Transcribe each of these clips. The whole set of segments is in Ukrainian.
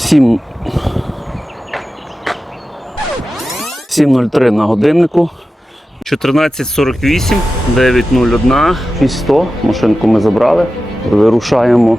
7 7.03 на годиннику. 14.48, 9.01, 6100. Машинку ми забрали. Вирушаємо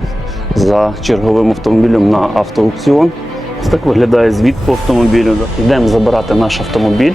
за черговим автомобілем на автоаукціон. Ось так виглядає звіт по автомобілю. Йдемо забирати наш автомобіль.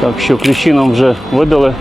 Так що ключі нам вже видали,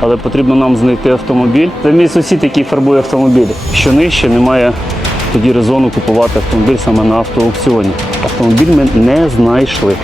але потрібно нам знайти автомобіль. Це мій сусід, який фарбує автомобілі. Що нижче, немає тоді резону купувати автомобіль саме на автоаукціоні. Автомобіль ми не знайшли.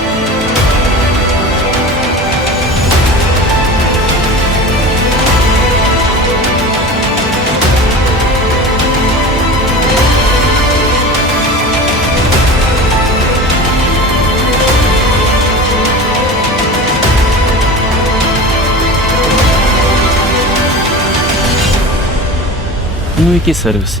Ну який сервіс?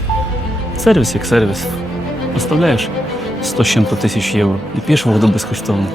Сервіс як сервіс. Оставляєш 100 з чим-то тисяч євро і п'єш воду безкоштовно.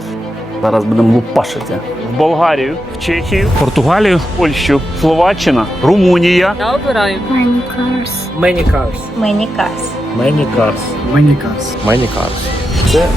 Зараз будемо лупашити. В Болгарію, в Чехію, Португалію, Польщу, Словаччина, Румунія. Я обираю. Many cars. Many cars. Many cars. Many cars. Many cars. Many cars. Це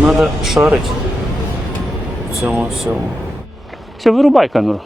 треба шарити в цьому всьому. Все, вирубай камеру.